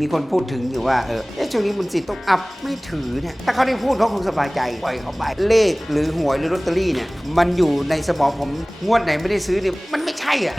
มีคนพูดถึงอยู่ว่าเออช่วงนี้มันสิทธิ์ต้องอัพไม่ถือเนี่ยถ้าเขาได้พูดเขาคงสบายใจปล่อยเขาไปเลขหรือหวยหรือลอตเตอรี่เนี่ยมันอยู่ในสมองผมงวดไหนไม่ได้ซื้อเนี่ยมันไม่ใช่อะ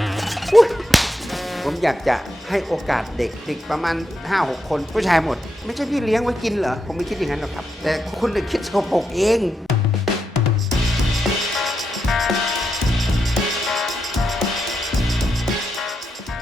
ผมอยากจะให้โอกาสเด็กเด็กประมาณ 5-6 คนผู้ชายหมด ไม่ใช่พี่เลี้ยงไว้กินเหรอ ผมไม่คิดอย่างนั้นหรอกครับ แต่คุณคิดสกปรกเอง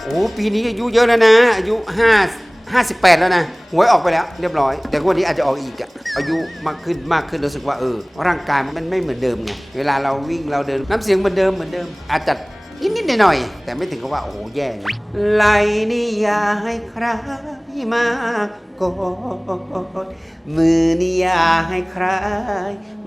โอ้ปีนี้อายุเยอะแล้วนะ อายุ 5 58 แล้วนะหวยออกไปแล้วเรียบร้อย แต่วันนี้อาจจะออกอีกอะอายุมากขึ้นมากขึ้นรู้สึกว่าเออ ร่างกายมันไม่เหมือนเดิมไงเวลาเราวิ่งเราเดินน้ำเสียงเหมือนเดิมเหมือนเดิม อาจจะนิดๆหน่อยๆแต่ไม่ถึงกับว่าโอ้โหแย่นะไลนี่อยาให้ใครมากดมือนี่อยาให้ใคร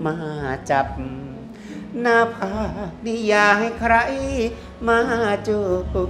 มาจับ หน้าผากนี่อย่าให้ใครมาจูบ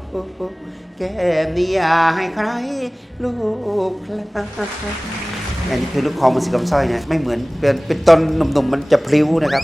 แก้มนี่อย่าให้ใครลูกคลาอันนี้คือลูกคอมันสีกำสร้อยเนี่ยไม่เหมือนเป็นเป็นต้นหนุ่มๆมันจะพลิ้วนะครับ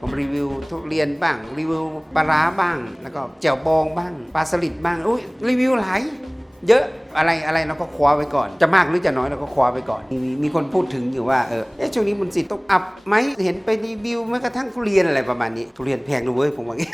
ผมรีวิวทุเรียนบ้าง รีวิวปลาร้าบ้าง แล้วก็แจ่วบองบ้าง ปลาสลิดบ้าง อุ้ยรีวิวหลาย เยอะอะไรอะไรเราก็คว้าไว้ก่อน จะมากหรือจะน้อยเราก็คว้าไว้ก่อน มีมีคนพูดถึงอยู่ว่าเออเอ๊ะช่วงนี้มันสิต้องอัพไหมเห็นไปรีวิวแม้กระทั่งทุเรียนอะไรประมาณนี้ ทุเรียนแพงนะเว้ยผมว่างี้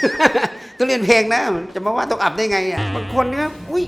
ทุเรียนแพงนะจะมาว่าต้องอัพได้ไงอะบางคนเนี่ยอุ้ย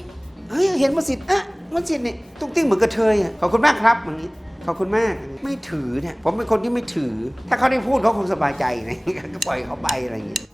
เฮ้ยเห็นมันสิทธิ์อะมันสิทธิ์นี่ตุ้งติ้งเหมือนกระเทยอะขอบคุณมากครับอย่างนี้ขอบคุณมากไม่ถือเนี่ยผมเป็นคนที่ไม่ถือ ถ้าเขาได้พูดเขาคงสบายใจนะก็ปล่อยเขาไปอะไรอย่างเ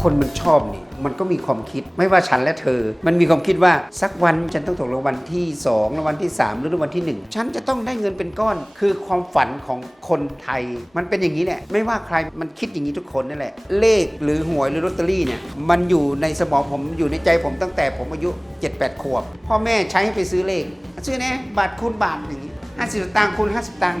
คนมันชอบนี่มันก็มีความคิดไม่ว่าฉันและเธอ มันมีความคิดว่าสักวันฉันต้องถูกรางวัลที่ 2รางวัลที่ 3 หรือรางวัลที่ 1 ฉันจะต้องได้เงินเป็นก้อน คือความฝันของคนไทย มันเป็นอย่างนี้แหละไม่ว่าใครมันคิดอย่างนี้ทุกคนนั่นแหละ เลขหรือหวยหรือลอตเตอรี่เนี่ยมันอยู่ในสมองผมอยู่ในใจผมตั้งแต่ผมอายุ 7-8 ขวบ พ่อแม่ใช้ให้ไปซื้อเลข ซื้อแน่บาทคูณบาทอย่างนี้ 50สตางค์คูณ50สตางค์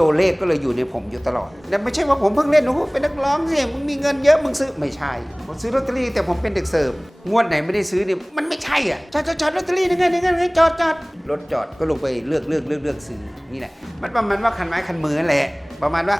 ตัวเลขก็เลยอยู่ในผมอยู่ตลอดแต่ไม่ใช่ว่าผมเพิ่งเล่นโอ้โหเป็นนักร้องสิมึงมีเงินเยอะมึงซื้อไม่ใช่ผมซื้อลอตเตอรี่แต่ผมเป็นเด็กเสิร์ฟงวดไหนไม่ได้ซื้อเนี่ยมันไม่ใช่อะจอดจอดจอดลอตเตอรี่ยังไงยังไงยังไงจอดจอดรถจอดก็ลงไปเลือกเลือกเลือกเลือกซื้อนี่แหละมันประมาณว่าคันไม้คันมือนั่นแหละ ประมาณว่า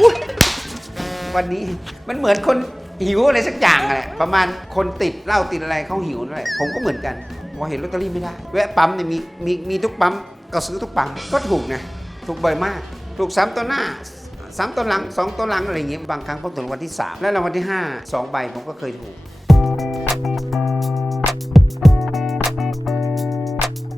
อุ๊ยวันนี้มันเหมือนคนหิวอะไรสักอย่างอะแหละประมาณคนติดเหล้าติดอะไรเขาหิวนั่นแหละผมก็เหมือนกันพอเห็นลอตเตอรี่ไม่ได้แวะปั๊มเนี่ยมีมีมีทุกปั๊ม ก็ซื้อทุกปังก็ถูกนะถูกบ่อยมาก ถูก 3 ตัวหน้า 3 ตัวหลัง 2 ตัวหลังอะไรอย่างเงี้ยบางครั้งผมถูกรางวัลที่ 3 และรางวัลที่ 5 2 ใบผมก็เคยถูก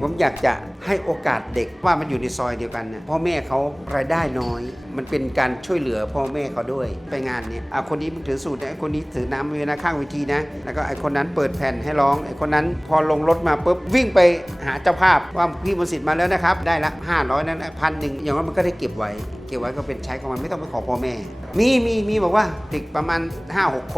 ผมอยากจะ ให้โอกาสเด็กว่ามันอยู่ในซอยเดียวกันนะพ่อแม่เขารายได้น้อย มันเป็นการช่วยเหลือพ่อแม่เขาด้วย ไปงานเนี้ยอะคนนี้มันถือสูตรนะไอ้คนนี้ถือน้ำไว้นะข้างเวทีนะ แล้วก็ไอ้คนนั้นเปิดแผ่นให้ร้องไอ้คนนั้นพอลงรถมาปุ๊บวิ่งไปหาเจ้าภาพว่าพี่มนต์สิทธิ์มาแล้วนะครับ ได้ละ500นั้นพันหนึ่งอย่างนั้นมันก็ได้เก็บไว้เก็บไว้ก็เป็นใช้ของมันไม่ต้องไปขอพ่อแม่ มีมีมีบอกว่าเด็กประมาณ5-6ค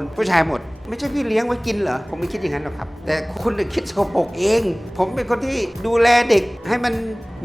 นผู้ชายหมด ไม่ใช่พี่เลี้ยงไว้กินเหรอ ผมไม่คิดอย่างนั้นหรอกครับ แต่คุณคิดสกปรกเอง ผมเป็นคนที่ดูแลเด็ก ให้มัน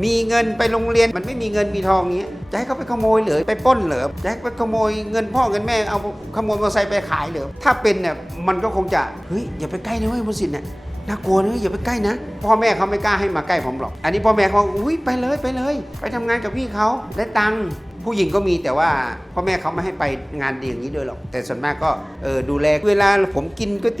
มีเงินไปโรงเรียน มันไม่มีเงินมีทองเงี้ย จะให้เขาไปขโมยเหรือไปป้นเหรอ จะให้ไปขโมยเงินพ่อเงินแม่ เอาขโมยมอเตอร์ไซค์ไปขายเหรอ ถ้าเป็นเนี่ยมันก็คงจะ เฮ้ยอย่าไปใกล้นะเว้ยมนต์สิทธิ์เนี่ยน่ากลัวนะอย่าไปใกล้นะ พ่อแม่เขาไม่กล้าให้มาใกล้ผมหรอก อันนี้พ่อแม่เขาอุ้ยไปเลยไปเลย ไปทำงานกับพี่เขาได้ตังค์ ผู้หญิงก็มีแต่ว่าพ่อแม่เขาไม่ให้ไปงานดีอย่างนี้ด้วยหรอก แต่ส่วนมากก็เออดูแลเวลาผมกินก๋วยเ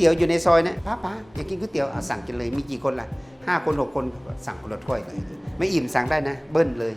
ตี๋ยวอยู่ในซอยนะป้าป้าอยากกินก๋วยเตี๋ยวเอาสั่งกินเลยมีกี่คนล่ะห้าคนหกคนสั่งคนละถ้วยเลยไม่อิ่มสั่งได้นะ เบิ้ลเลย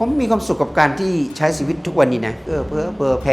ผมมีความสุขกับการที่ใช้ชีวิตทุกวันนี้นะเออเพอเพอแพร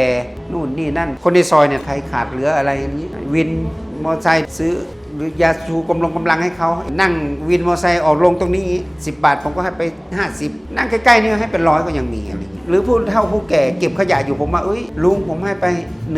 นู่นนี่นั่น คนในซอยเนี่ยใครขาดเหลืออะไรอย่างนี้วินมอเตอร์ไซค์ซื้อ หรือยาชูกำลังกำลังให้เขานั่งวินมอเตอร์ไซค์ออกลงตรงนี้ 10 บาทผมก็ให้ไป 50 นั่งใกล้ๆนี่ให้เป็นร้อยก็ยังมีอะไรหรือผู้เฒ่าผู้แก่เก็บขยะอยู่ผมว่าเอ้ยลุงผมให้ไป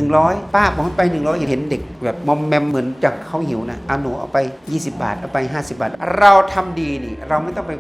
100 ป้าผมให้ไป 100เห็นเด็ก แบบมอมแมมเหมือนจากเขาหิวนะเอาหนูเอาไป 20 บาทเอาไป 50 บาท เราทำดีนี่ เราไม่ต้องไป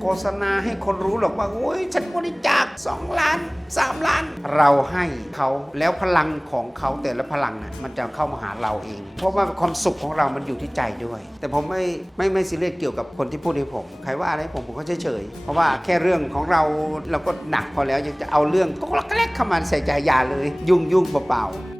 โฆษณาให้คนรู้หรอกว่าโอ้ยฉันบริจาค2ล้าน 3 ล้าน เราให้เขาแล้วพลังของเขาแต่ละพลังน่ะมันจะเข้ามาหาเราเอง เพราะว่าความสุขของเรามันอยู่ที่ใจด้วย แต่ผมไม่ไม่ไม่ซีเรียสเกี่ยวกับคนที่พูดให้ผม ใครว่าอะไรผมผมก็เฉยๆเพราะว่าแค่เรื่องของเราเราก็หนักพอแล้วยังจะเอาเรื่องก็เล็กเข้ามาใส่ใจยาเลย ยุ่งยุ่งเปล่าๆ